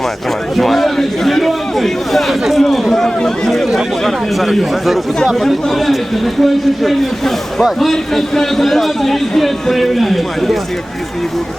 Тримай, тримай, тримай. Харьковская зарада и здесь проявляется.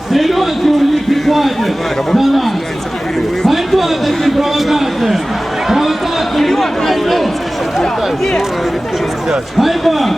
Зеленки у них не.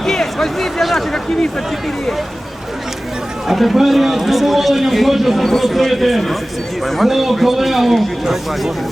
Есть, возьми для наших активистов 4 А тепер я з задоволенням хочу запросити свого колегу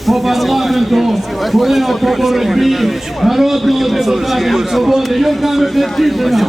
по парламенту, колегу по боротьбі, народного депутата свободи Юрка Микитишина.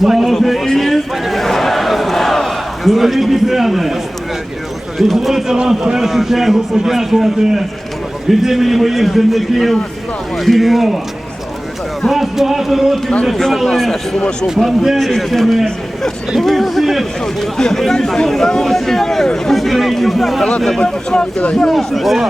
Слава Україні! Дорогі дібряни! Дозвольте вам в першу чергу подякувати від імені моїх земляків зі Львова. Вас багато років лякали бандерівцями, і ви всі військово хочуть в Україні змусити не розвивати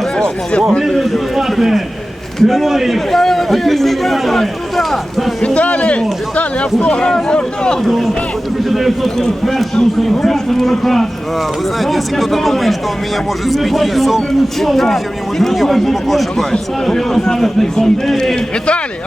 героїв, які воювали Віталій! Вы знаете, если кто-то думает, что он меня может сбить яйцом, чем-нибудь другим, он глубоко ошибается. Виталий, Виталий,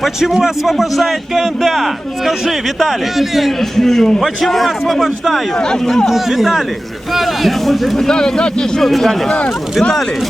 почему освобождает КМДА? Скажи, Виталий, почему освобождают? Виталий, Виталий,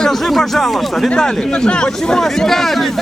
скажи, пожалуйста, Виталий, почему освобождают?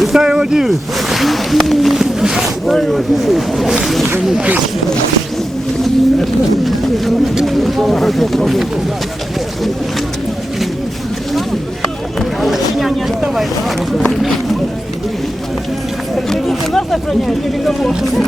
Віталій Владимирович! Нас охраняют или кого?